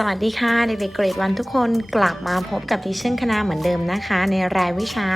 สวัสดีค่ะเด็กๆเกรดวันทุกคนกลับมาพบกับดิเช่นคณะเหมือนเดิมนะคะ ในรายวิชา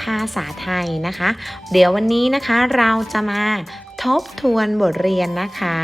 ภาษาไทยนะคะ เดี๋ยววันนี้นะคะเราจะมาทบทวนบทเรียนนะคะ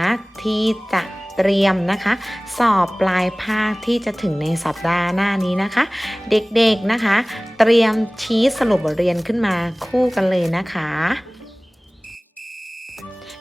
ที่จะเตรียมนะคะ สอบปลายภาคที่จะถึงในสัปดาห์หน้านี้นะคะ เด็กๆนะคะ เตรียมชี้สรุปบทเรียนขึ้นมาคู่กันเลยนะคะ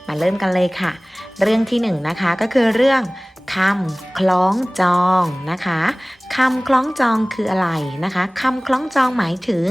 มาเริ่มกันเลยค่ะ เรื่องที่หนึ่งนะคะก็คือเรื่อง คำคล้องจองนะคะคำคล้องจองคืออะไรนะคะคำคล้องจองหมายถึง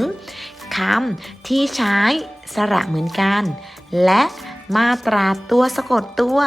คำที่ใช้สระเหมือนกัน และมาตราตัวสะกดตัว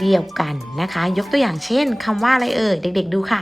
เดียวกันนะคะ ยกตัวอย่างเช่นคำว่าอะไรเอ่ยเด็ก ๆ ดูค่ะ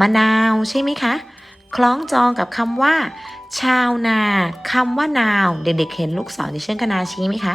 มะนาวใช่ไหมคะ คล้องจองกับคำว่า ชาวนาคำว่านาว เด็กๆเห็นลูกศรที่เช่นคณาชี้ไหมคะ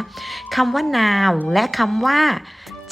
คำว่านาวและคำว่า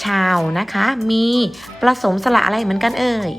ชาวนะคะ มีผสมสระอะไรเหมือนกันเอ่ย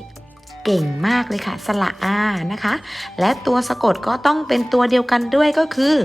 เก่งมากเลยค่ะ สระอานะคะ และตัวสะกดก็ต้องเป็นตัวเดียวกันด้วยก็คือ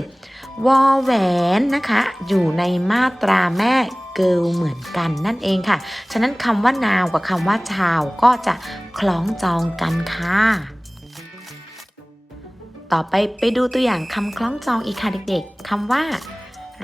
วอแหวนนะคะ อยู่ในมาตราแม่เกิลเหมือนกันนั่นเองค่ะ ฉะนั้นคำว่านาวกับคำว่าชาวก็จะคล้องจองกันค่ะ ต่อไปไปดูตัวอย่างคำคล้องจองอีกค่ะเด็กๆคำว่า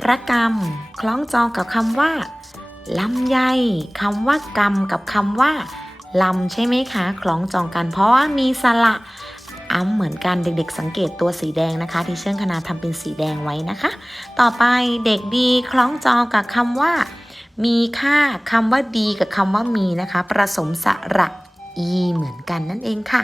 ระกำคล้องจองกับคำว่า ลำไยคำว่ากำกับคำว่าลำใช่ไหมคะคล้องจองกัน เพราะว่ามีสระอ้ำเหมือนกันเด็กๆ สังเกตตัวสีแดงนะคะ ที่เชื่องคณาทำเป็นสีแดงไว้นะคะ ต่อไปเด็กดีคล้องจองกับคำว่า มีค่าคำว่าดีกับคำว่ามีนะคะผสมสระอีเหมือนกันนั่นเองค่ะ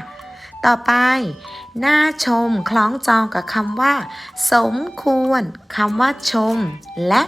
ต่อไปหน้าชมคล้องจองกับคำว่า สมควรคำว่าชม และ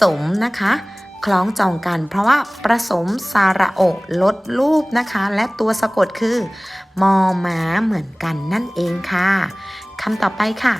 สมนะคะ ล้องจองกัน เพราะว่าประสมสาระโอลดรูปนะคะ และตัวสะกดคือ มอม้าเหมือนกันนั่นเองค่ะคำต่อไปค่ะ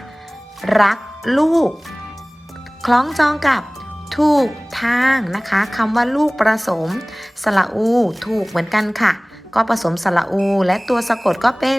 รักลูก คล้องจองกับถูกทางนะคะคำว่าลูกประสมสระอู ถูกเหมือนกันค่ะ ก็ผสมสระอู และตัวสะกดก็เป็น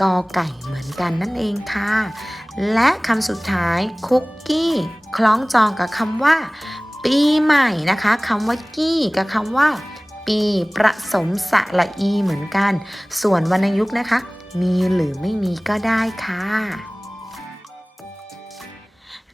กอไก่เหมือนกันนั่นเองค่ะ และคำสุดท้ายคุกกี้ คล้องจองกับคำว่า ปีใหม่นะคะคำว่ากี้กับคำว่า ปีประสมสระอีเหมือนกัน ส่วนวรรณยุกต์นะคะ มีหรือไม่มีก็ได้ค่ะ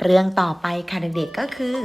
เรื่องต่อไปค่ะเด็กๆก็คือ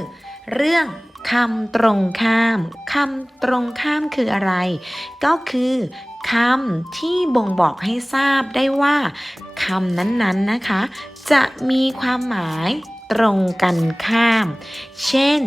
เรื่องคำตรงข้าม คำตรงข้ามคืออะไร ก็คือคำที่บ่งบอกให้ทราบได้ว่าคำนั้นๆนะคะ จะมีความหมายตรงกันข้าม เช่น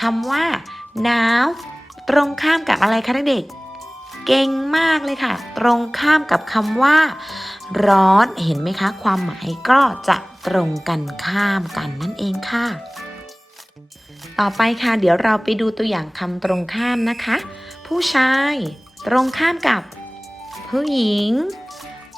คำว่าหนาวตรงข้ามกับอะไรคะเด็กเก่งมากเลยค่ะ ตรงข้ามกับคำว่า ร้อนเห็นไหมคะ ความหมายก็จะตรงกันข้ามกันนั่นเองค่ะ ต่อไปค่ะ เดี๋ยวเราไปดูตัวอย่างคำตรงข้ามนะคะ ผู้ชาย ตรงข้ามกับ ผู้หญิง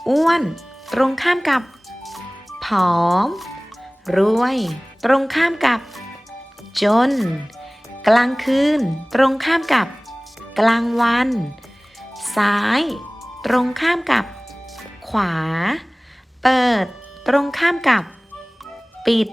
อ้วน ตรงข้ามกับ ผอม รวย ตรงข้ามกับ จน กลางคืน ตรงข้ามกับ กลางวัน ซ้าย ตรงข้ามกับ ขวา เปิด ตรงข้ามกับ ปิด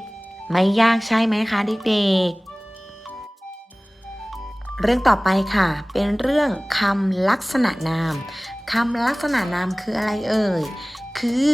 ไม่ยากใช่ไหมคะเด็กๆ เรื่องต่อไปค่ะ เป็นเรื่องคำลักษณะนาม คำลักษณะนามคืออะไรเอ่ย คือ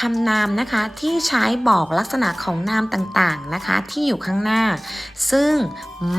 คำนามนะคะที่ใช้บอกลักษณะของนามต่างๆนะคะที่อยู่ข้างหน้า ซึ่ง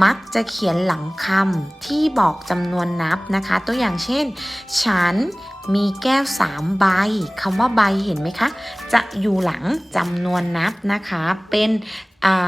มักจะเขียนหลังคำที่บอกจำนวนนับนะคะ ตัวอย่างเช่น ฉันมีแก้วสามใบคำว่าใบเห็นไหมคะ จะอยู่หลังจำนวนนับนะคะ เป็น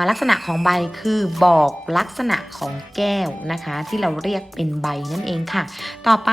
ลักษณะของใบคือบอกลักษณะของแก้วนะคะ ที่เราเรียกเป็นใบนั่นเองค่ะ ต่อไป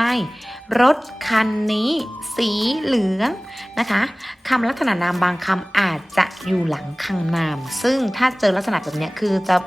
รถคันนี้ สีเหลืองนะคะคำลักษณะนามบางคำอาจจะอยู่หลังคำนาม ซึ่งถ้าเจอลักษณะแบบนี้คือจะ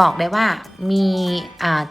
บอกได้ว่ามี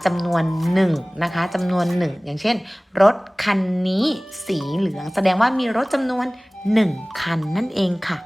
จำนวนหนึ่งนะคะจำนวนหนึ่งอย่างเช่น รถคันนี้สีเหลือง แสดงว่ามีรถจำนวนหนึ่งคันนั่นเองค่ะ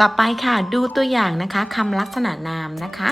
ต่อไปค่ะดูตัวอย่างนะคะคำลักษณะนามนะคะ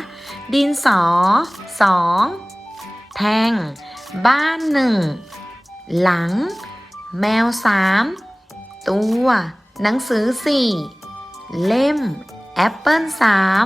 ดินสอสองแทง บ้านหนึ่งหลัง แมวสามตัว หนังสือสี่เล่ม แอปเปิลสาม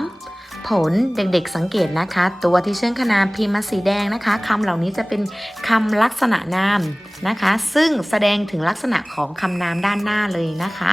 ผลเด็กๆสังเกตนะคะ ตัวที่เชื่องคณาพิมพ์มาสีแดงนะคะคำเหล่านี้จะเป็นคำลักษณะนามนะคะ ซึ่งแสดงถึงลักษณะของคำนามด้านหน้าเลยนะคะ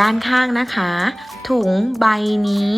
ด้านข้างนะคะ ถุงใบนี้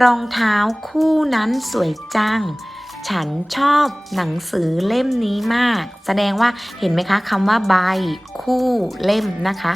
รองเท้าคู่นั้นสวยจัง ฉันชอบหนังสือเล่มนี้มาก แสดงว่าเห็นไหมคะคำว่าใบคู่เล่มนะคะ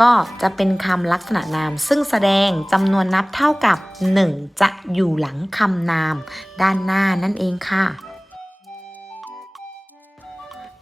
ก็จะเป็นคำลักษณะนาม ซึ่งแสดงจำนวนนับเท่ากับ 1 จะอยู่หลังคำนาม ด้านหน้านั่นเองค่ะ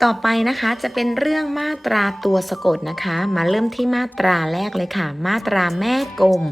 ต่อไปนะคะจะเป็นเรื่องมาตราตัวสะกดนะคะ มาเริ่มที่มาตราแรกเลยค่ะ มาตราแม่กลม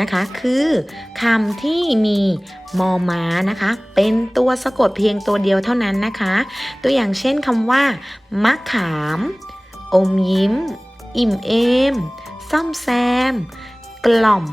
นะคะ คือคำที่มีมอม้านะคะ เป็นตัวสะกดเพียงตัวเดียวเท่านั้นนะคะ ตัวอย่างเช่นคำว่ามะขาม อมยิ้ม อิ่มเอม ซ่อมแซม กล่อม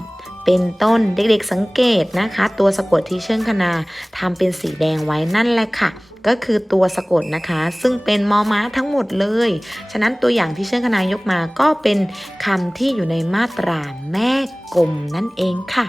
เป็นต้นเด็กๆสังเกตนะคะ ตัวสะกดที่เชิงคณาทำเป็นสีแดงไว้นั่นแหละค่ะ ก็คือตัวสะกดนะคะ ซึ่งเป็นมอม้าทั้งหมดเลย ฉะนั้นตัวอย่างที่เชิงคณายกมาก็เป็นคำที่อยู่ในมาตราแม่กลมนั่นเองค่ะ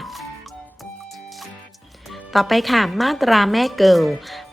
ต่อไปค่ะ มาตราแม่เกิล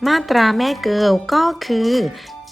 มาตราแม่เกิลก็คือ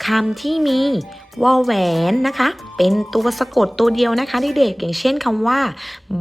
คำที่มีวอแหวนนะคะ เป็นตัวสะกดตัวเดียวนะคะเด็กๆอย่างเช่นคำว่า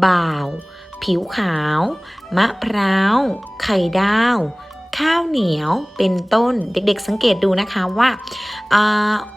บ่าว ผิวขาว มะพร้าว ไข่ดาว ข้าวเหนียวเป็นต้นเด็กๆ สังเกตดูนะคะว่า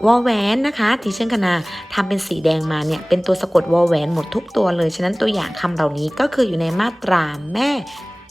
วอแวนนะคะที่เช่นคณาทำเป็นสีแดงมาเนี่ยเป็นตัวสะกดวอแวนหมดทุกตัวเลย ฉะนั้นตัวอย่างคำเหล่านี้ก็คืออยู่ในมาตราแม่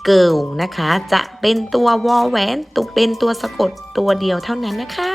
เกิลนะคะ จะเป็นตัววอแวนตัวเป็นตัวสะกดตัวเดียวเท่านั้นนะคะ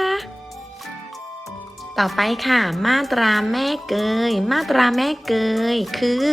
ต่อไปค่ะ มาตราแม่เกย มาตราแม่เกยคือ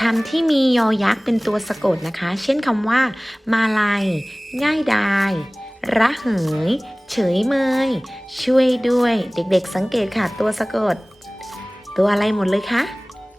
คำที่มียอยักษ์เป็นตัวสะกดนะคะ เช่นคำว่า มาลัยง่ายดาย ระเหย เฉยเมย ช่วยด้วย เด็กๆ สังเกตค่ะ ตัวสะกด ตัวอะไรหมดเลยคะ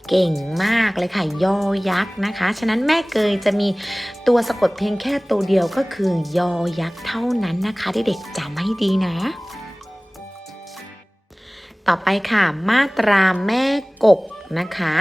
เก่งมากเลยค่ะ ยอยักษ์นะคะ ฉะนั้นแม่เกยจะมีตัวสะกดเพียงแค่ตัวเดียวก็คือยอยักษ์เท่านั้นนะคะเด็กๆจำให้ดีนะต่อไปค่ะ มาตราแม่กกนะคะ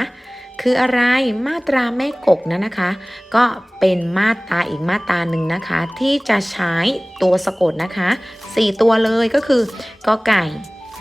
คืออะไรมาตราแม่กกนั้นนะคะ ก็เป็นมาตราอีกมาตราหนึ่งนะคะ ที่จะใช้ตัวสะกดนะคะ 4 ตัวเลยก็คือกอไก่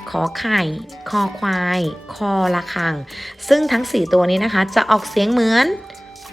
ขอไข่ คอควาย คอละคัง ซึ่งทั้ง 4 ตัวนี้นะคะ จะออกเสียงเหมือน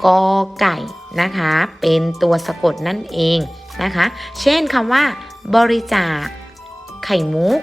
กอไก่นะคะ เป็นตัวสะกดนั่นเองนะคะ เช่นคำว่า บริจาค ไข่มุก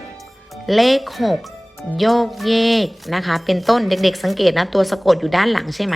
เลข 6 โยกเยกนะคะ เป็นต้นเด็กๆ สังเกตนะตัวสะกดอยู่ด้านหลังใช่ไหม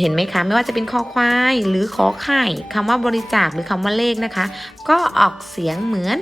เห็นไหมคะ ไม่ว่าจะเป็นคอควายหรือขอไข่คำว่าบริจาคหรือคำว่าเลขนะคะ ก็ออกเสียงเหมือน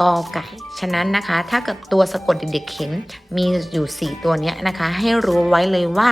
กอไก่ ฉะนั้นนะคะ ถ้าเกิดตัวสะกดเด็กๆเห็นมีอยู่ 4 ตัวเนี้ยนะคะ ให้รู้ไว้เลยว่า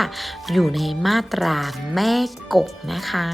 อยู่ในมาตราแม่กกนะคะ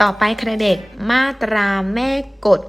ต่อไปคะเด็กมาตราแม่กด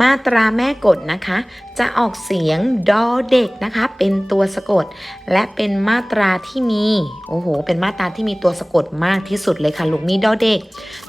มาตราแม่กดนะคะ จะออกเสียงดอเด็กนะคะ เป็นตัวสะกด และเป็นมาตราที่มีโอ้โห เป็นมาตราที่มีตัวสะกดมากที่สุดเลยค่ะ ลูกมีดอเด็ก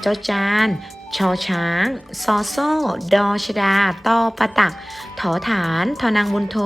เจอจานชอช้าง ซอโซ่ ดอชดาตอปะตัก ถอฐาน ทอนางบุญโท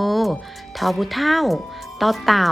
ทอบุเท่าตอเต่า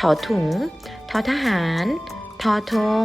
ถอถุง ทอทหาร ทอทง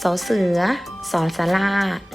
สอเสือสอสารา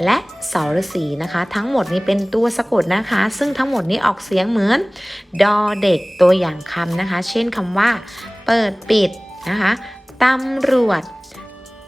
และสอฤาษีนะคะ ทั้งหมดนี้เป็นตัวสะกดนะคะ ซึ่งทั้งหมดนี้ออกเสียงเหมือน ดอเด็กตัวอย่างคำนะคะ เช่นคำว่า เปิดปิดนะคะตำรวจ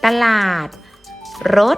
ตลาด รถ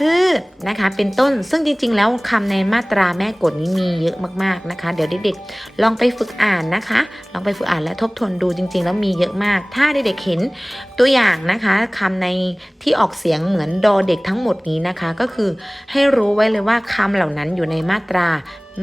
พืชนะคะ เป็นต้นซึ่งจริง ๆ แล้วคำในมาตราแม่กฎนี้มีเยอะมากๆนะคะ เดี๋ยวเด็กๆลองไปฝึกอ่านนะคะ ลองไปฝึกอ่านและทบทวนดูจริง ๆ แล้วมีเยอะมาก ถ้าเด็กๆเห็นตัวอย่างนะคะคำในที่ออกเสียงเหมือนดอเด็กทั้งหมดนี้นะคะ ก็คือให้รู้ไว้เลยว่าคำเหล่านั้นอยู่ในมาตรา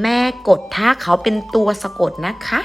แม่กฎถ้าเขาเป็นตัวสะกดนะคะ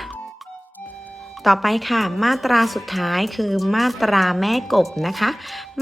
ต่อไปค่ะมาตราสุดท้ายคือมาตราแม่กบนะคะ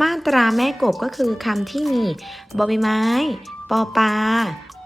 มาตราแม่กบก็คือคำที่มีบอใบไม้ ปอปลา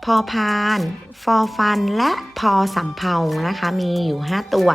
พอพาน ฟอฟัน และพอสำเภานะคะ มีอยู่ 5 ตัว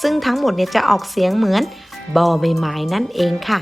ซึ่งทั้งหมดเนี่ยจะออกเสียงเหมือนบอใบไม้นั่นเองค่ะ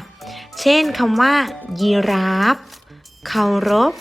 เช่นคำว่า ยีราฟเคารพ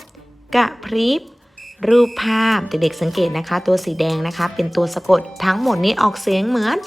กระพริบ รูปภาพ เด็กๆสังเกตนะคะ ตัวสีแดงนะคะ เป็นตัวสะกดทั้งหมดนี้ออกเสียงเหมือน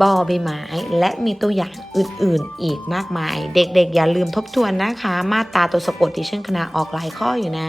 บอใบไม้และมีตัวอย่างอื่นๆ อีกมากมาย เด็กๆ อย่าลืมทบทวนนะคะ มาตราตัวสะกดที่เช่นคณะออกหลายข้ออยู่นะ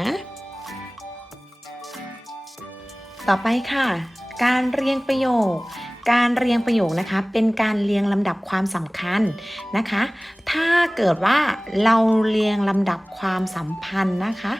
ต่อไปค่ะ การเรียงประโยค การเรียงประโยคนะคะ เป็นการเรียงลำดับความสำคัญนะคะ ถ้าเกิดว่าเราเรียงลำดับความสัมพันธ์นะคะ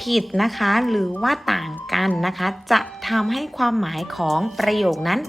ผิดนะคะหรือว่าต่างกันนะคะ จะทำให้ความหมายของประโยคนั้น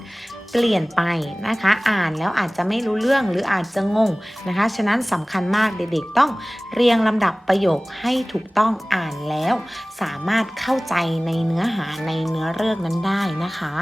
เปลี่ยนไปนะคะ อ่านแล้วอาจจะไม่รู้เรื่องหรืออาจจะงงนะคะ ฉะนั้นสำคัญมากเด็กๆต้องเรียงลำดับประโยคให้ถูกต้องอ่านแล้ว สามารถเข้าใจในเนื้อหาในเนื้อเรื่องนั้นได้นะคะ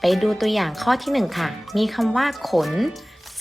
ไปดูตัวอย่างข้อที่หนึ่งค่ะ มีคำว่าขน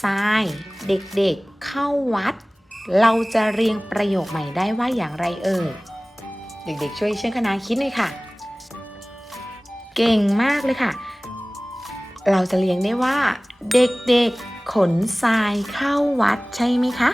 ทราย เด็กๆเข้าวัด เราจะเรียงประโยคใหม่ได้ว่าอย่างไรเอ่ยเด็กๆ ช่วยเชื่อคณะคิดหน่อยค่ะ เก่งมากเลยค่ะ เราจะเรียงได้ว่า เด็กๆ ขนทรายเข้าวัดใช่ไหมคะ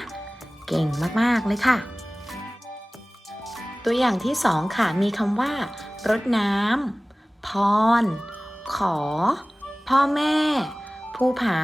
เก่งมากๆเลยค่ะ ตัวอย่างที่สองค่ะ มีคำว่า รดน้ำพร ขอ พ่อแม่ ผู้ผา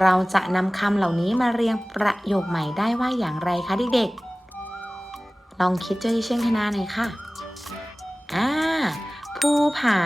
เราจะนำคำเหล่านี้มาเรียงประโยคใหม่ได้ว่าอย่างไรคะเด็กๆ ลองคิดเจอที่เช่นคณะหน่อยค่ะ อ่า ภูผา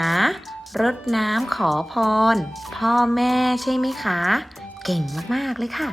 รดน้ำขอพร พ่อแม่ใช่ไหมคะ เก่งมาก ๆ เลยค่ะ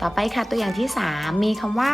ต่อไปค่ะตัวอย่างที่ 3 มีคำว่า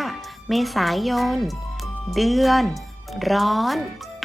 เมษายน เดือน ร้อน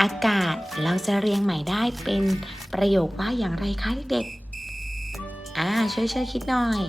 อากาศ เราจะเรียงใหม่ได้เป็นประโยคว่าอย่างไรคะเด็กๆอ่าช่วยช่วยคิดหน่อย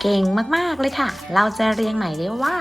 เก่งมาก ๆ เลยค่ะ เราจะเรียงใหม่ได้ว่า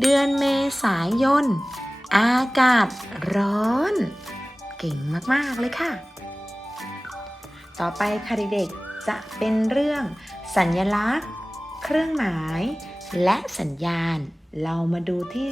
เดือนเมษายน อากาศร้อน เก่งมาก ๆ เลยค่ะ ต่อไปค่ะเด็กๆจะเป็นเรื่อง สัญลักษณ์ เครื่องหมาย และสัญญาณ เรามาดูที่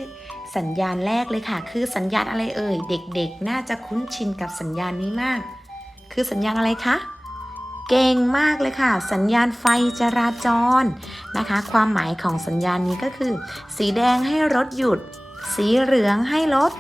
สัญญาณแรกเลยค่ะ คือสัญญาณอะไรเอ่ย เด็กๆ น่าจะคุ้นชินกับสัญญาณนี้มาก คือสัญญาณอะไรคะเก่งมากเลยค่ะ สัญญาณไฟจราจรนะคะ ความหมายของสัญญาณนี้ก็คือ สีแดงให้รถหยุด สีเหลืองให้รถ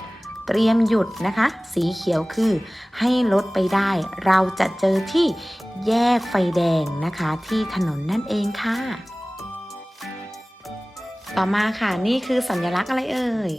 เตรียมหยุดนะคะ สีเขียวคือให้รถไปได้ เราจะเจอที่แยกไฟแดงนะคะ ที่ถนนนั่นเองค่ะ ต่อมาค่ะนี่คือสัญลักษณ์อะไรเอ่ย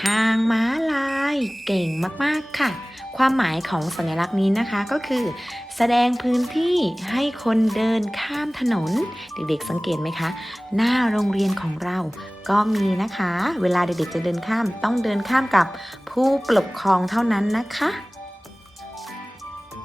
ทางม้าลายเก่งมากๆค่ะ ความหมายของสัญลักษณ์นี้นะคะก็คือ แสดงพื้นที่ให้คนเดินข้ามถนน เด็กๆสังเกตไหมคะ หน้าโรงเรียนของเรา ก็มีนะคะ เวลาเด็กๆจะเดินข้าม ต้องเดินข้ามกับผู้ปกครองเท่านั้นนะคะ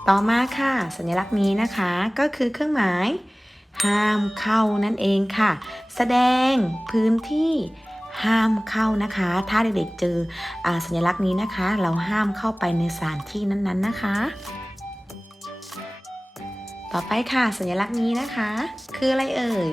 ต่อมาค่ะ สัญลักษณ์นี้นะคะก็คือเครื่องหมาย ห้ามเข้านั่นเองค่ะ แสดงพื้นที่ห้ามเข้านะคะ ถ้าเด็กๆเจออสัญลักษณ์นี้นะคะ เราห้ามเข้าไปในสถานที่นั้นๆนะคะ ต่อไปค่ะสัญลักษณ์นี้นะคะ คืออะไรเอ่ย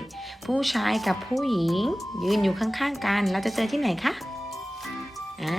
ผู้ชายกับผู้หญิง ยืนอยู่ข้างๆกัน เราจะเจอที่ไหนคะอ่า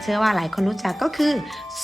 เชื่อว่าหลายคนรู้จักก็คือ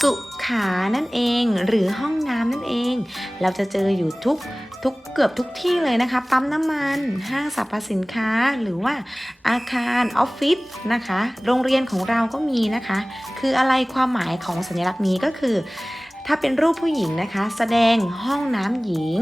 สุขานั่นเอง หรือห้องน้ำนั่นเอง เราจะเจออยู่ทุกทุกเกือบทุกที่เลยนะคะ ปั๊มน้ำมัน ห้างสรรพสินค้า หรือว่าอาคารออฟฟิศนะคะ โรงเรียนของเราก็มีนะคะ คืออะไรความหมายของสัญลักษณ์นี้ก็คือ ถ้าเป็นรูปผู้หญิงนะคะ แสดงห้องน้ำหญิง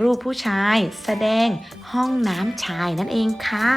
รูปผู้ชาย แสดงห้องน้ำชายนั่นเองค่ะ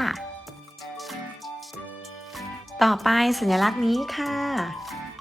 ต่อไปสัญลักษณ์นี้ค่ะ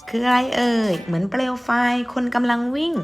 คืออะไรเอ่ย เหมือนเปลวไฟคนกำลังวิ่ง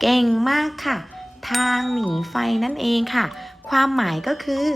เก่งมากค่ะ ทางหนีไฟนั่นเองค่ะ ความหมายก็คือ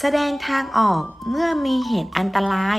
แสดงทางออกเมื่อมีเหตุอันตราย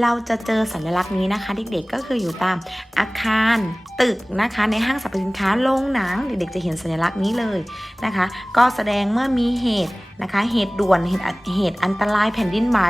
เราจะเจอสัญลักษณ์นี้นะคะ เด็กๆก็คืออยู่ตามอาคารตึกนะคะ ในห้างสรรพสินค้าโรงหนังเด็กๆจะเห็นสัญลักษณ์นี้เลยนะคะ ก็แสดงเมื่อมีเหตุนะคะ เหตุด่วนเหตุเหตุอันตรายแผ่นดินไหว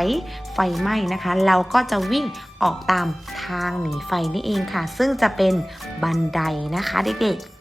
ไฟไหม้นะคะ เราก็จะวิ่งออกตามทางหนีไฟนี่เองค่ะ ซึ่งจะเป็นบันไดนะคะเด็กๆ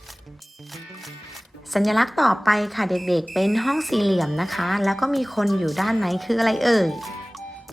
สัญลักษณ์ต่อไปค่ะเด็กๆ เป็นห้องสี่เหลี่ยมนะคะ แล้วก็มีคนอยู่ด้านในคืออะไรเอ่ย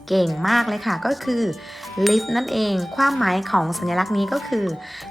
เก่งมากเลยค่ะก็คือลิฟต์นั่นเอง ความหมายของสัญลักษณ์นี้ก็คือ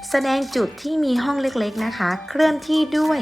แสดงจุดที่มีห้องเล็กๆนะคะ เคลื่อนที่ด้วย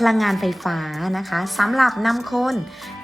พลังงานไฟฟ้านะคะสำหรับนำคน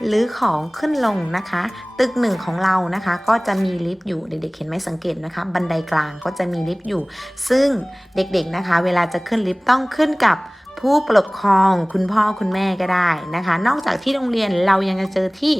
หรือของขึ้นลงนะคะ ตึกหนึ่งของเรานะคะ ก็จะมีลิฟต์อยู่เด็กๆ เห็นไหมสังเกตนะคะ บันไดกลางก็จะมีลิฟต์อยู่ ซึ่งเด็กๆนะคะ เวลาจะขึ้นลิฟต์ต้องขึ้นกับ ผู้ปกครองคุณพ่อคุณแม่ก็ได้นะคะ นอกจากที่โรงเรียนเรายังจะเจอที่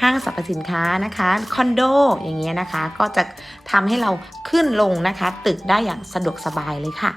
ห้างสรรพสินค้านะคะคอนโดอย่างเงี้ยนะคะ ก็จะทำให้เราขึ้นลงนะคะ ตึกได้อย่างสะดวกสบายเลยค่ะ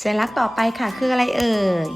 สัญลักษณ์ต่อไปค่ะคืออะไรเอ่ย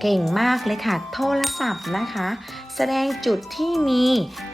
เก่งมากเลยค่ะ โทรศัพท์นะคะ แสดงจุดที่มี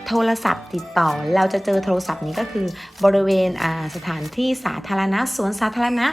โทรศัพท์ติดต่อ เราจะเจอโทรศัพท์นี้ก็คือบริเวณสถานที่สาธารณะสวนสาธารณะ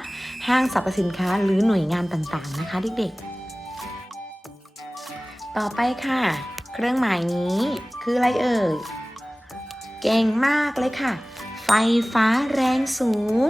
ห้างสรรพสินค้า หรือหน่วยงานต่างๆนะคะเด็กๆ ต่อไปค่ะ เครื่องหมายนี้คืออะไรเอ่ย เก่งมากเลยค่ะ ไฟฟ้าแรงสูง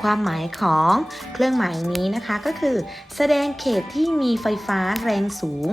ความหมายของเครื่องหมายนี้นะคะก็คือ แสดงเขตที่มีไฟฟ้าแรงสูง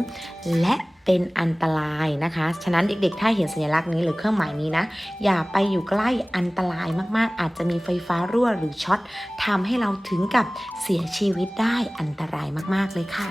และเป็นอันตรายนะคะ ฉะนั้นเด็กๆ ถ้าเห็นสัญลักษณ์นี้หรือเครื่องหมายนี้นะ อย่าไปอยู่ใกล้อันตรายมากๆ อาจจะมีไฟฟ้ารั่วหรือช็อตทำให้เราถึงกับเสียชีวิตได้อันตรายมากๆ เลยค่ะ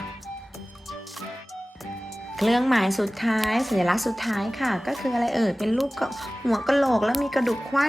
เครื่องหมายสุดท้าย สัญลักษณ์สุดท้ายค่ะ ก็คืออะไรเอ่ยเป็นรูปกับหัวกะโหลกแล้วมีกระดูกไขว้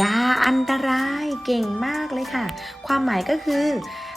ยาอันตรายเก่งมากเลยค่ะ ความหมายก็คือ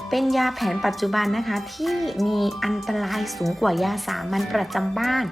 เป็นยาแผนปัจจุบันนะคะ ที่มีอันตรายสูงกว่ายาสามัญประจำบ้าน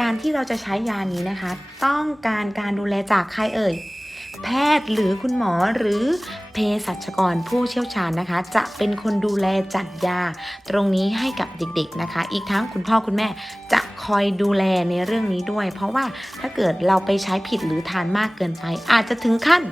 การที่เราจะใช้ยานี้นะคะ ต้องการการดูแลจากใครเอ่ย แพทย์หรือคุณหมอหรือเภสัชกรผู้เชี่ยวชาญนะคะ จะเป็นคนดูแลจัดยา ตรงนี้ให้กับเด็กๆนะคะ อีกทั้งคุณพ่อคุณแม่จะคอยดูแลในเรื่องนี้ด้วย เพราะว่าถ้าเกิดเราไปใช้ผิดหรือทานมากเกินไป อาจจะถึงขั้น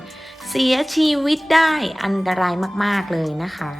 เสียชีวิตได้อันตรายมากๆเลยนะคะ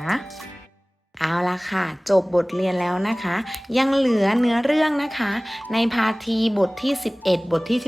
เอาละค่ะ จบบทเรียนแล้วนะคะ ยังเหลือเนื้อเรื่องนะคะ ในพาทีบทที่ 11 บทที่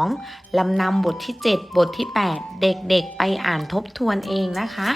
12 ลำนำบทที่ 7 บทที่ 8 เด็กๆ ไปอ่านทบทวนเองนะคะ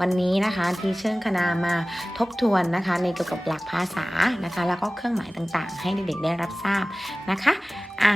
วันนี้นะคะทีเชิงคณามาทบทวนนะคะ ในเกี่ยวกับหลักภาษานะคะ แล้วก็เครื่องหมายต่างๆ ให้เด็กๆได้รับทราบนะคะอะ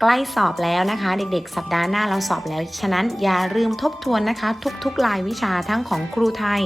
ใกล้สอบแล้วนะคะ เด็กๆ สัปดาห์หน้าเราสอบแล้ว ฉะนั้นอย่าลืมทบทวนนะคะ ทุกๆรายวิชาทั้งของครูไทย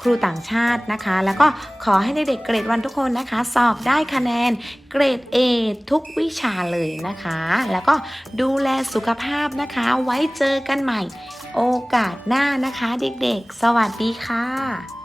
ครูต่างชาตินะคะ แล้วก็ขอให้เด็กๆเกรดวันทุกคนนะคะ สอบได้คะแนนเกรด A ทุกวิชาเลยนะคะ แล้วก็ดูแลสุขภาพนะคะ ไว้เจอกันใหม่ โอกาสหน้านะคะ เด็กๆ สวัสดีค่ะ